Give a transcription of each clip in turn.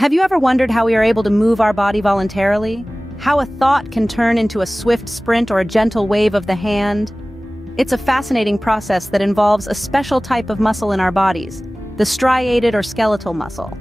Have you ever wondered how we are able to move our body voluntarily? How a thought can turn into a swift sprint or a gentle wave of the hand? It's a fascinating process that involves a special type of muscle in our bodies, the striated or skeletal muscle.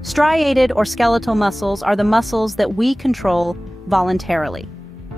Striated or skeletal muscles are the muscles that we control voluntarily.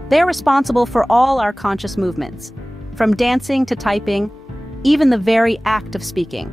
They are responsible for all our conscious movements, from dancing to typing, even the very act of speaking.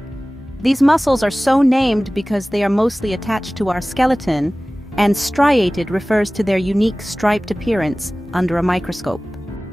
These muscles are so named because they are mostly attached to our skeleton, and striated refers to their unique striped appearance under a microscope.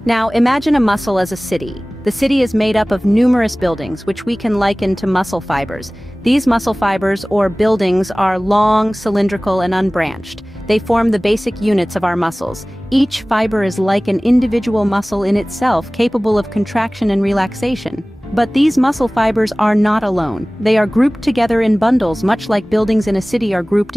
Now, imagine a muscle as a city. The city is made up of numerous buildings, which we can liken to muscle fibers. These muscle fibers, or buildings, are long, cylindrical, and unbranched. They form the basic units of our muscles. Each fiber is like an individual muscle in itself, capable of contraction and relaxation. But these muscle fibers are not alone. They are grouped together in bundles, much like buildings in a city are grouped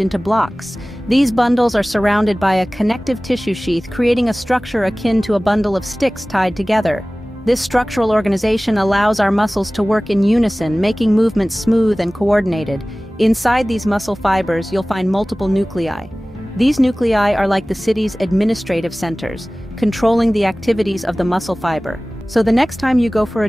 into blocks. These bundles are surrounded by a connective tissue sheath, creating a structure akin to a bundle of sticks tied together. This structural organization allows our muscles to work in unison, making movements smooth and coordinated. Inside these muscle fibers, you'll find multiple nuclei. These nuclei are like the city's administrative centers, controlling the activities of the muscle fiber. So the next time you go for a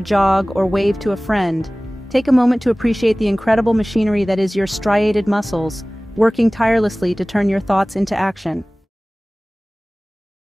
jog or wave to a friend, take a moment to appreciate the incredible machinery that is your striated muscles, working tirelessly to turn your thoughts into action.